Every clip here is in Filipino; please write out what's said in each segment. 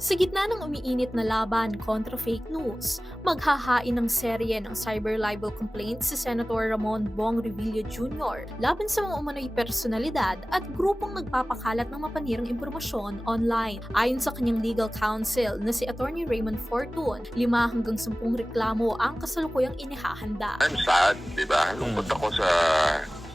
Sa gitna ng umiinit na laban kontra fake news, maghahain ng serye ng cyber libel complaint si Senator Ramon Bong Revilla Jr. laban sa mga umano'y personalidad at grupong nagpapakalat ng mapanirang impormasyon online. Ayon sa kanyang legal counsel na si Attorney Raymond Fortun, lima hanggang sampung reklamo ang kasalukuyang inihahanda. I'm sad, di ba? Lungkot ako sa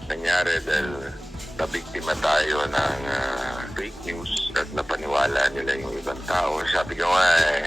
nangyari dahil nabiktima tayo ng ah, fake news at napaniwala nila yung ibang tao. Sabi ko nga eh,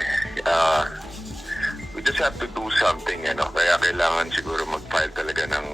ah, we just have to do something, ano? Kaya kailangan siguro mag-file talaga ng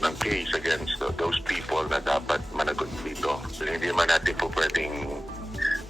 ng case against tho- those people na dapat managot dito. Hindi man natin po pwedeng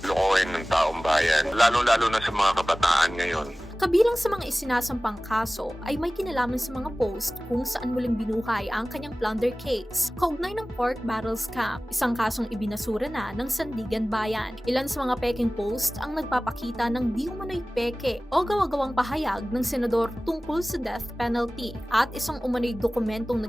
lokohin ng taong bayan. Lalo-lalo na sa mga kabataan ngayon. Kabilang sa mga isinasampang kaso ay may kinalaman sa mga post kung saan muling binuhay ang kanyang plunder case, kaugnay ng pork barrel scam, isang kasong ibinasura na ng Sandigan Bayan. Ilan sa mga peking post ang nagpapakita ng di umano'y peke o gawa-gawang pahayag ng senador tungkol sa death penalty at isang umano'y dokumentong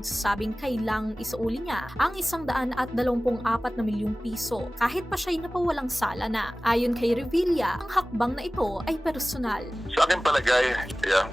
nagsasabing kailangang isauli niya ang isang daan at dalawampung apat na milyong piso kahit pa siya'y napawalang sala na. Ayon kay Revilla, ang hakbang na ito ay personal. Sa akin palagay, yeah,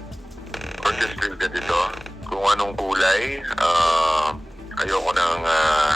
orchestrated ito. Kung anong kulay, uh, ayoko nang ah,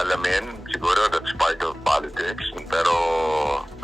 alamin. Siguro that's part of politics. Pero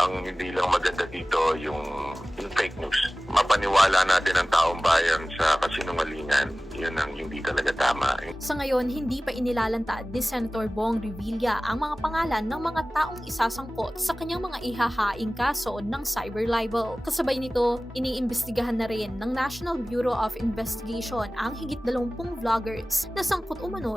ang hindi lang maganda dito yung, yung fake news. Mapaniwala natin ang taong bayan sa kasinungalingan. Yun ang hindi talaga tama. Sa ngayon, hindi pa inilalantad ni Senator Bong Revilla ang mga pangalan ng mga taong isasangkot sa kanyang mga ihahaing kaso ng cyber libel. Kasabay nito, iniimbestigahan na rin ng National Bureau of Investigation ang higit 20 vloggers na sangkot umano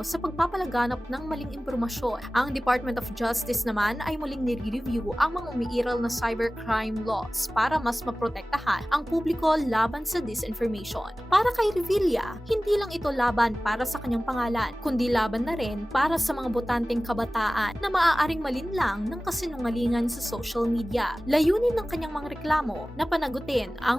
sa pagpapalaganap ng maling impormasyon. Ang Department of Justice naman ay muling nire-review ang mga umiiral na cybercrime laws para mas maprotektahan ang publiko laban sa disinformation. Para kay Revilla, hindi lang ito laban para sa kanyang pangalan, kundi laban na rin para sa mga botanteng kabataan na maaaring malinlang ng kasinungalingan sa social media. Layunin ng kanyang mga reklamo na panagutin ang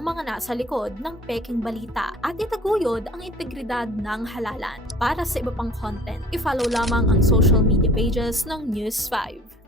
mga nasa likod ng peking balita at itaguyod ang integridad ng halalan. Para sa iba pang content, i-follow lamang ang social media pages ng News 5.